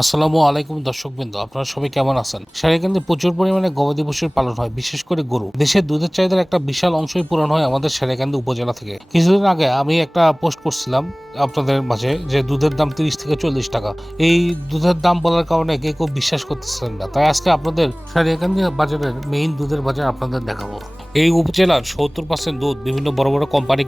আসসালামু আলাইকুম দর্শকবৃন্দ, আপনারা সবাই কেমন আছেন? সারিকান্দি প্রচুর পরিমাণে গবাদি পশুর পালন হয়, বিশেষ করে গরু। দেশের দুধের চাহিদার একটা বিশাল অংশই পূরণ হয় আমাদের সারিকান্দি উপজেলা থেকে। কিছুদিন আগে আমি একটা পোস্ট করছিলাম আপনাদের মাঝে যে দুধের দাম তিরিশ থেকে চল্লিশ টাকা। এই দুধের দাম বলার কারণে কেউ কেউ বিশ্বাস করতেছিলেন না। তাই আজকে আপনাদের সারিয়াকান্দি বাজারের মেইন দুধের বাজার আপনাদের দেখাবো। এই উপজেলার সত্তর পার্সেন্ট দুধ বিভিন্ন বড় বড় কোম্পানি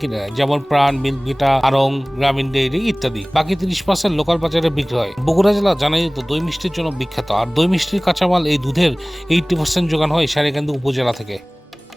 কিনে নেয়, যেমন প্রাণ, মিল্ক, ভিটা আরং গ্রামীণ ডেইরি ইত্যাদি। বাকি তিরিশ পার্সেন্ট লোকাল বাজারে বিক্রি হয়। বগুড়া জেলা জানাই তো দই মিষ্টির জন্য বিখ্যাত। আর দই মিষ্টির কাঁচামাল এই দুধের এইটটি পার্সেন্ট যোগান হয় সারিকান্দি উপজেলা থেকে।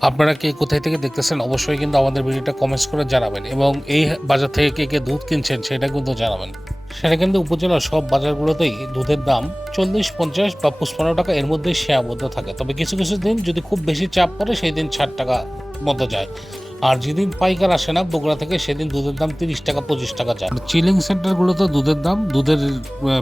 আপনারা কে কোথায় থেকে দেখতেছেন অবশ্যই কিন্তু আমাদের ভিডিওটা কমেন্টস করে জানাবেন এবং এই বাজার থেকে কে কে দুধ কিনছেন সেটা কিন্তু জানাবেন। সেটা কিন্তু উপজেলার সব বাজারগুলোতেই দুধের দাম চল্লিশ, পঞ্চাশ বা পঁচপান্ন টাকা এর মধ্যেই সীমাবদ্ধ থাকে। তবে কিছু কিছু দিন যদি খুব বেশি চাপ পড়ে, সেই দিন ষাট টাকা মতো যায়। আর যেদিন পাইকার আসে না, বগুড়া থেকে সেদিন দুধের দাম তিরিশ টাকা, পঁচিশ টাকা যায়। চিলিং সেন্টারগুলোতে দুধের দাম, দুধের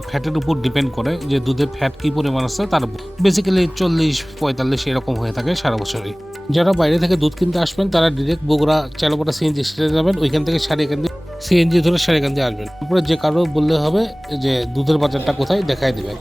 ফ্যাটের উপর ডিপেন্ড করে যে দুধের ফ্যাট কী পরিমাণ আছে তার বেসিক্যালি চল্লিশ, পঁয়তাল্লিশ এরকম হয়ে থাকে সারা বছরই। যারা বাইরে থেকে দুধ কিনতে আসবেন, তারা ডিরেক্ট বগুড়া চালপাটা সিএনজি স্টেশনে যাবেন, ওইখান থেকে সারিকান্দি সিএনজি ধরে সারিকান্দি আসবেন। তারপরে যে কারও বললে হবে যে দুধের বাজারটা কোথায় দেখাই দেবে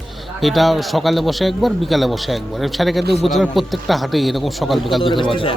এটা সকালে বসে একবার বিকালে বসে একবার। সারিকান্দি উপজেলার প্রত্যেকটা হাটেই এরকম সকাল বিকাল দুধের বাজার।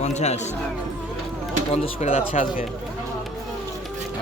পঞ্চাশ। পঞ্চাশ করে যাচ্ছে আজকে।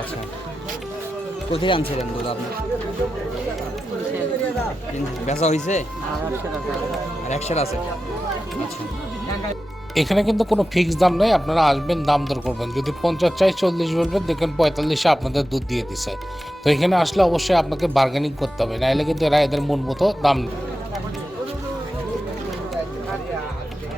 আচ্ছা। কোথায় আনছিলেন দুধ আপনি? বেচা হয়েছে আর একশোর আছে? আচ্ছা। এখানে কিন্তু কোনো ফিক্স দাম নেই আপনারা আসবেন দাম দর করবেন। যদি পঞ্চাশ চাই চল্লিশ বলবেন দেখবেন পঁয়তাল্লিশে আপনাদের দুধ দিয়ে দিছে। তো এখানে আসলে অবশ্যই আপনাকে বার্গেনিং করতে হবে নাহলে কিন্তু এরা এদের মন মতো দাম নেই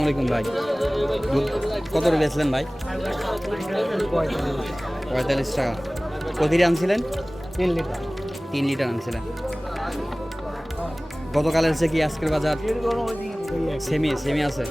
আসসালামাইকুম ভাই। কত করে বেচলেন ভাই? পঁয়তাল্লিশ টাকা। কদিরে আনছিলেন? তিন লিটার। তিন লিটার আনছিলেন গতকালের চেয়ে কি আজকের বাজার? সেমি সেমি আছে।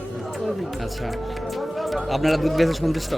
আচ্ছা। আপনারা দুধ বেচে সন্তুষ্ট?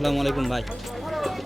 আসসালামু আলাইকুম ভাই।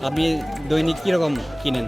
আপনি দৈনিক কীরকম কিনেন?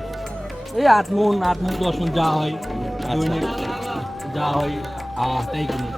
এই আট মন আট মন দশ মন যা হয়। আচ্ছা। দৈনিক যা হয় আর তাই কিনি।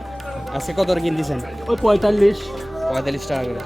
আজকে কত কিন দিয়েছেন ওই পঁয়তাল্লিশ। পঁয়তাল্লিশ টাকা করে।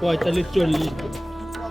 পঁয়তাল্লিশ চল্লিশ।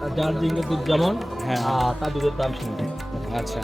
আর দার্জিলিংয়ের দুধ যেমন হ্যাঁ। আর তার দুধের দাম শুনতে। আচ্ছা।